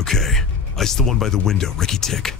Okay. Ice the one by the window, Ricky Tick.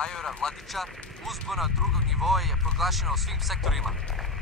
Majora Vladića, uzbuna drugog nivoa je proglašena u svim sektorima.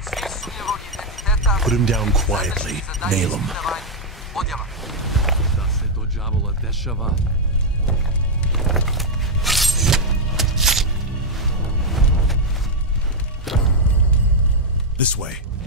Svi sumnjevog identiteta... Put him down quietly. zadržani za dalje Nail him. Odjava. Da se do đavola dešava? This way.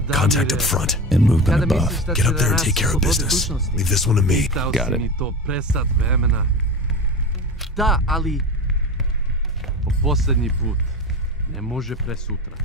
Contact up front. And movement Kada above. misliš Get up there and take care of business. Leave this one to me. Got it. mi to pre sat vremena. Da, ali... Po posljednji put. Ne može pre sutra.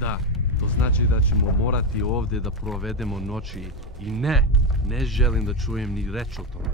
Da, to znači da ćemo morati ovdje da provedemo noći. I ne, ne želim da čujem ni reč o tome.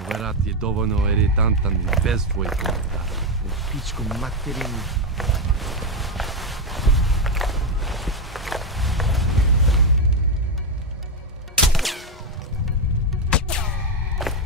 Ovaj rat je dovoljno iritantan i bez tvojih komentara. U pičku materinu.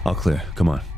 All clear. Come on.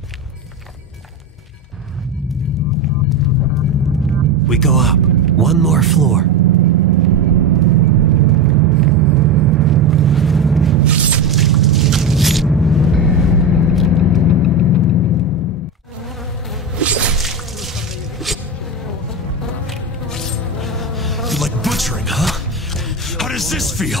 Does this feel?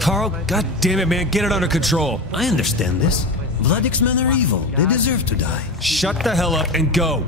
Carl, god damn it, man, get it under control. I understand this. Vladik's men are evil. They deserve to die. Shut the hell up and go.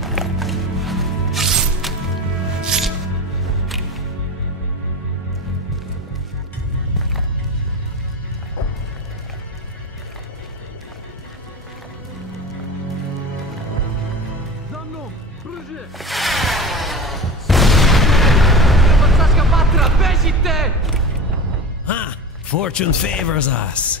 Fortune favors us.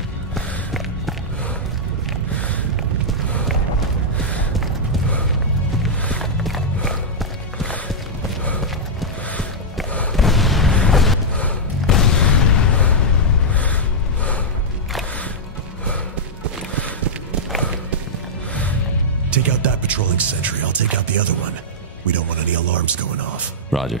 Take out that patrolling sentry. I'll take out the other one. We don't want any alarms going off. Roger.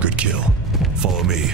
Good kill. Follow me.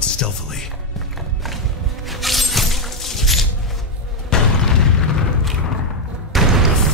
Out stealthily.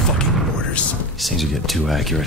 Fucking orders. These things are getting too accurate.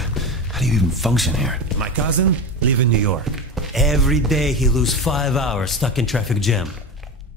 How do you even function here? My cousin live in New York. Every day he lose five hours stuck in traffic jam.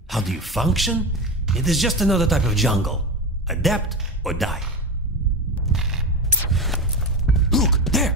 How do you function? It is just another type of jungle. Adapt or die. Look, there!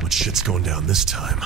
What shit's going down this time?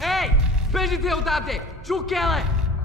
Ej, bežite odavde! Čukele!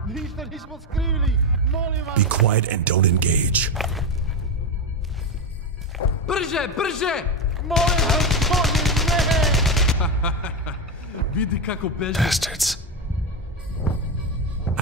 Ništa nismo skrivili, molim vas. Be quiet and don't engage. Brže, brže! Molim vas, Bože, ne! Vidi kako beže. Bastards.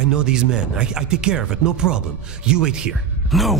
I know these men. I, I take care of it, no problem. You wait here. No!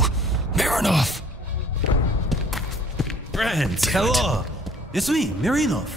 Marinov! Friends, hello! It's me, Marinov.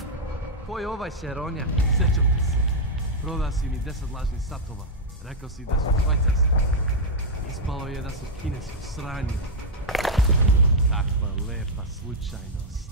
Ko je ovaj Šeronja? Sjećam te se. Prodao si mi deset lažnih satova. Rekao si da su švajcarski. Ispalo je da su kinesko sranje. Kakva lepa slučajnost.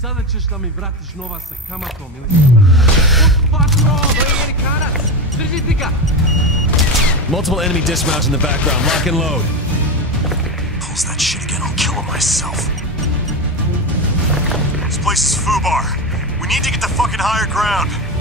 Sada ćeš da mi vratiš nova sa kamatom ili sa mrtvim. Patro, to je Amerikanac! Držite ga! Multiple enemy dismounts in the background. Lock and load. Pulls that shit again, I'll kill him myself. This place is Fubar. We need to get to fucking higher ground.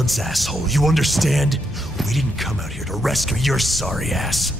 Stunts, asshole. You understand? We didn't come out here to rescue your sorry ass.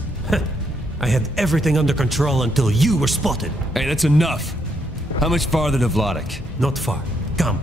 I had everything under control until you were spotted. Hey, that's enough. How much farther to Vladik? Not far. Come.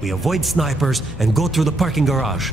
We avoid snipers and go through the parking garage.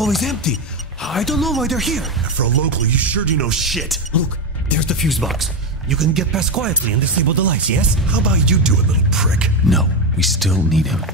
Always empty. I don't know why they're here. For a local, you sure do know shit. Look, there's the fuse box. You can get past quietly and disable the lights, yes? How about you do it, little prick? No, we still need him.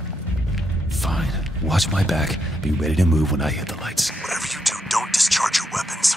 Fine. Watch my back. Be ready to move when I hit the lights. Whatever you do, don't discharge your weapons.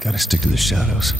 Gotta stick to the shadows.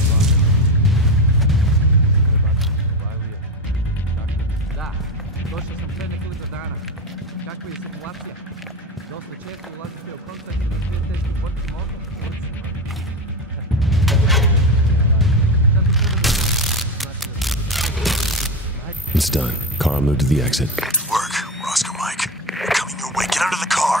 To the exit. Good work, Roscoe Mike. We're coming your way. Get out of the car.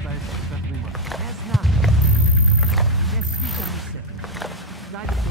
Šta je sa svetlima? Ne znam. Ne sviđa mi se. Daj da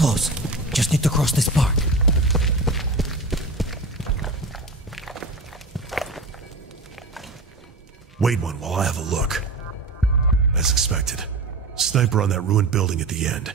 close. Just need to cross this park. wait one while I have a look. As expected, sniper on that ruined building at the end.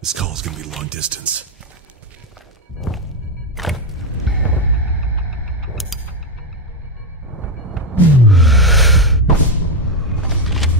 This call is gonna be long distance.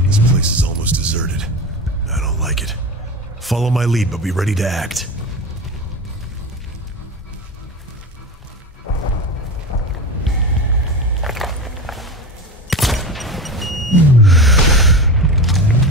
This place is almost deserted. Follow my lead, but be ready to act.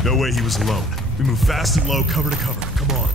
No way he was alone. We move fast and low, cover to cover. Come on.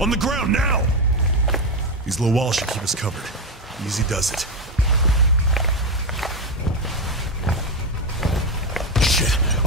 On the ground now! These low walls should keep us covered. Easy does it.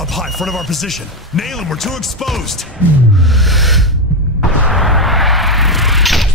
Up high, front of our position. Nail him, we're too exposed!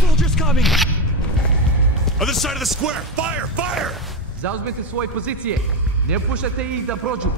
Soldiers coming! Other side of the square! Fire! Fire! Zauzmite svoje pozicije. Ne ih da prođu.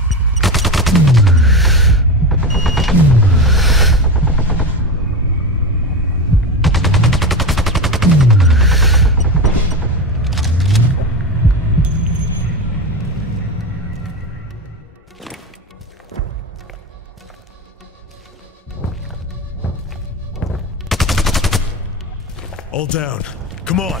All down. Come on.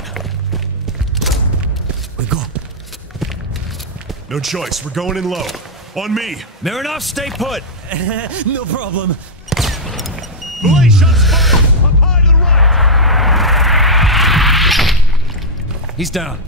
We go. No choice. We're going in low. On me. Marinov, stay put. no problem. Belay, shots fired! Up high to the right! He's down.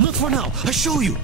Not for now. I show you.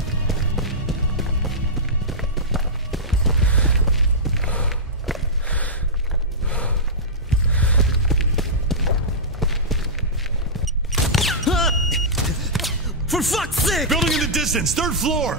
For fuck's sake! Building in the distance, third floor!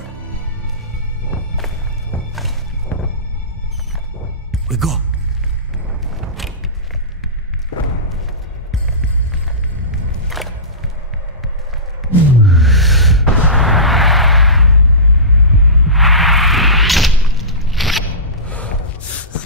We go.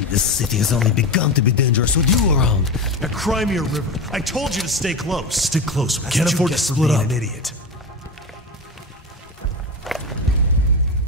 This city has only begun to be dangerous with you around. At Crimea River. I told you to stay close. Stick close. We That's can't afford to split up. an idiot.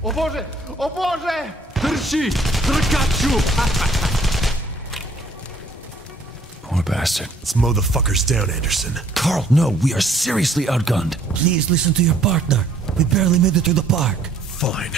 O Bože! O Bože! Drži! Trkaču! Poor bastard. Let's mow the fuckers down, Anderson. Carl, no, we are seriously outgunned. Please listen to your partner. We barely made it to the park. Fine.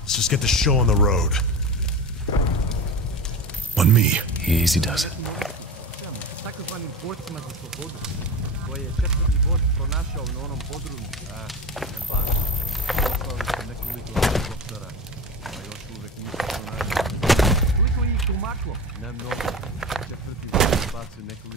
Let's just get the show on the road. On me. He easy does it.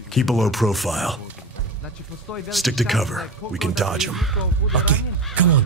Keep a low profile. Znači, postoji veliki Stick to cover. da je ko We can dodge je 'em. izvukao bude Okay, come on.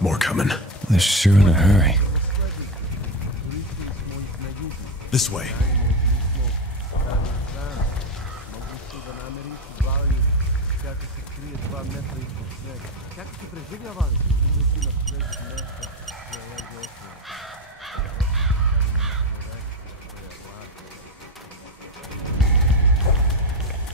More coming. They're sure in a hurry. This way.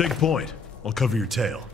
Take point. I'll cover your tail.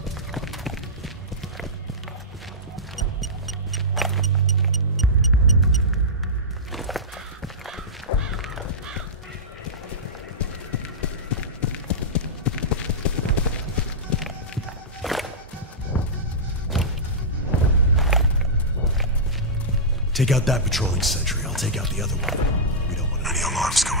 Take out that patrolling sentry. I'll take out the other one. We don't want any alarms going.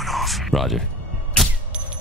Roger.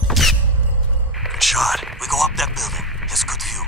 Good shot. We go up that building. Has good view.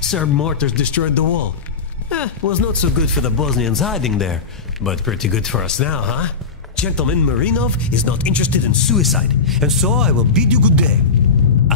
Serb mortars destroyed the wall. Eh, was not so good for the Bosnians hiding there, but pretty good for us now, huh? Gentleman Marinov is not interested in suicide, and so I will bid you good day.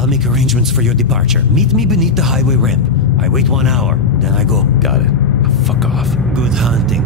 I'll make arrangements for your departure. Meet me beneath the highway ramp. I wait one hour, then I go. Got it. Fuck off. Good hunting.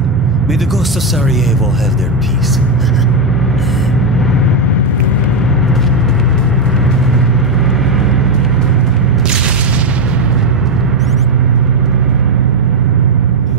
May the ghosts of Sarajevo have their peace.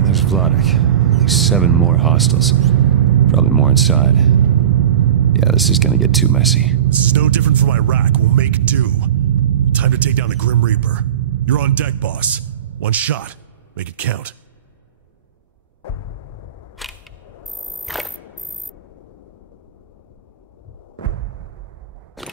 There's Vladek. At least seven more hostiles. Probably more inside. Yeah, this is gonna get too messy. This is no different from Iraq. We'll make do. Time to take down the Grim Reaper. You're on deck, boss. One shot. Make it count.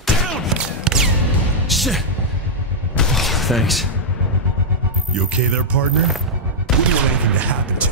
Down! Shit! Thanks. You okay there, partner? We don't want anything to happen to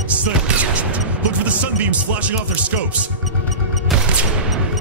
you. Sniper. Look for the sunbeams flashing off their scopes.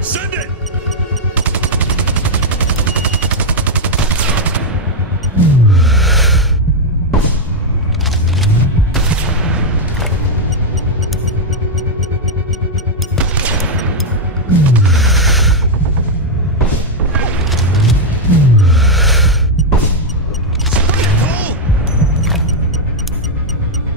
Send it!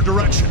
Our direction.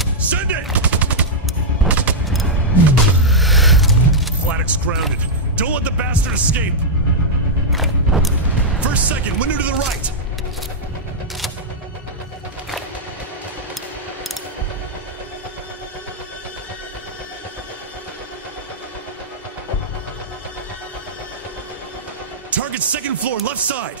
Target second floor, left side.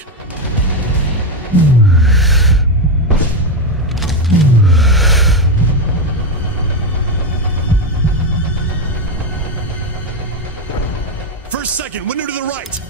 First second, window to the right.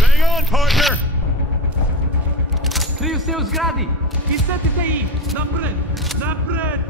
Bang on, partner! Se u zgradi! Isetite ih! Napred! Napred!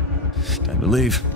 Time to leave.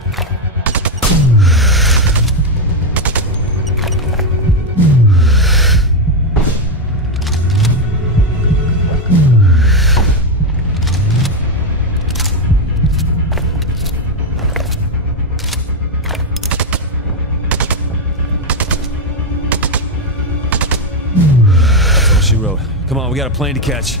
Got a plane to catch.